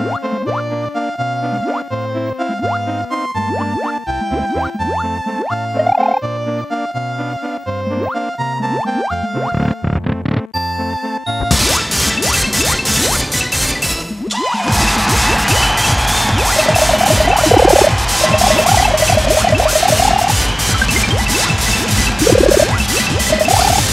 Bye.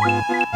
Música